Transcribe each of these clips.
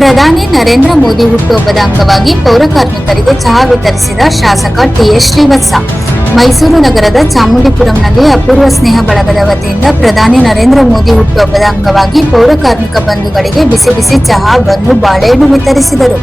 ಪ್ರಧಾನಿ ನರೇಂದ್ರ ಮೋದಿ ಹುಟ್ಟುಹಬ್ಬದ ಅಂಗವಾಗಿ ಪೌರ ಕಾರ್ಮಿಕರಿಗೆ ಚಹಾ ವಿತರಿಸಿದ ಶಾಸಕ ಟಿಎಸ್ ಶ್ರೀವತ್ಸ. ಮೈಸೂರು ನಗರದ ಚಾಮುಂಡಿಪುರಂನಲ್ಲಿ ಅಪೂರ್ವ ಸ್ನೇಹ ಬಳಗದ ವತಿಯಿಂದ ಪ್ರಧಾನಿ ನರೇಂದ್ರ ಮೋದಿ ಹುಟ್ಟುಹಬ್ಬದ ಅಂಗವಾಗಿ ಪೌರಕಾರ್ಮಿಕ ಬಂಧುಗಳಿಗೆ ಬಿಸಿ ಬಿಸಿ ಚಹಾ ಬನ್ನು ಬಾಳೆಹಣ್ಣು ವಿತರಿಸಿದರು.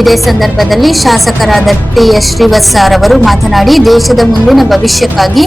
ಇದೇ ಸಂದರ್ಭದಲ್ಲಿ ಶಾಸಕರಾದ ಟಿಎಸ್ ಶ್ರೀವತ್ಸ ರವರು ಮಾತನಾಡಿ, ದೇಶದ ಮುಂದಿನ ಭವಿಷ್ಯಕ್ಕಾಗಿ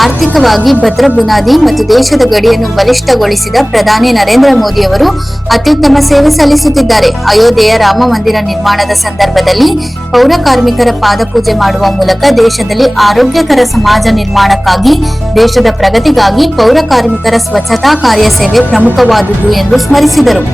ಆರ್ಥಿಕವಾಗಿ ಭದ್ರ ಬುನಾದಿ ಮತ್ತು ದೇಶದ ಗಡಿಯನ್ನು ಬಲಿಷ್ಠಗೊಳಿಸಿದ ಪ್ರಧಾನಿ ನರೇಂದ್ರ ಮೋದಿ ಅವರು ಅತ್ಯುತ್ತಮ ಸೇವೆ ಸಲ್ಲಿಸುತ್ತಿದ್ದಾರೆ. ಅಯೋಧ್ಯೆಯ ರಾಮ ಮಂದಿರ ನಿರ್ಮಾಣದ ಸಂದರ್ಭದಲ್ಲಿ ಪೌರ ಕಾರ್ಮಿಕರ ಪಾದಪೂಜೆ ಮಾಡುವ ಮೂಲಕ ದೇಶದಲ್ಲಿ ಆರೋಗ್ಯಕರ ಸಮಾಜ ನಿರ್ಮಾಣಕ್ಕಾಗಿ, ದೇಶದ ಪ್ರಗತಿಗಾಗಿ ಪೌರ ಕಾರ್ಮಿಕರ ಸ್ವಚ್ಛತಾ ಕಾರ್ಯ ಸೇವೆ ಪ್ರಮುಖವಾದುದು ಎಂದು ಸ್ಮರಿಸಿದರು.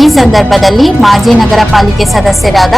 ಈ ಸಂದರ್ಭದಲ್ಲಿ ಮಾಜಿ ನಗರ ಪಾಲಿಕೆ ಸದಸ್ಯರಾದ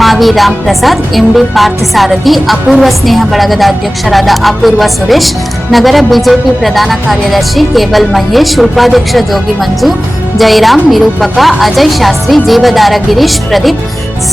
ಮಾವಿ ರಾಮ್ ಪ್ರಸಾದ್, ಎಂಡಿ ಪಾರ್ಥಸಾರಥಿ ಅಪೂರ್ವ ಸ್ನೇಹ ಬಳಗದ ಅಧ್ಯಕ್ಷರಾದ ಅಪೂರ್ವ ಸುರೇಶ್, ನಗರ ಬಿಜೆಪಿ ಪ್ರಧಾನ ಕಾರ್ಯದರ್ಶಿ ಕೇಬಲ್ ಮಹೇಶ್, ಉಪಾಧ್ಯಕ್ಷ ಜೋಗಿ ಮಂಜು ಜೈರಾಮ್ ನಿರೂಪಕ ಅಜಯ್ ಶಾಸ್ತ್ರಿ, ಜೀವದಾರ ಗಿರೀಶ್, ಪ್ರದೀಪ್,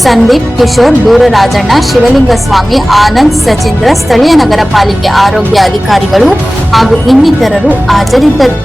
ಸಂದೀಪ್, ಕಿಶೋರ್ ದೂರ ರಾಜಣ್ಣ ಶಿವಲಿಂಗ ಸ್ವಾಮಿ, ಆನಂದ್, ಸಚೀಂದ್ರ, ಸ್ಥಳೀಯ ನಗರ ಪಾಲಿಕೆ ಆರೋಗ್ಯ ಅಧಿಕಾರಿಗಳು ಹಾಗೂ ಇನ್ನಿತರರು ಹಾಜರಿದ್ದರು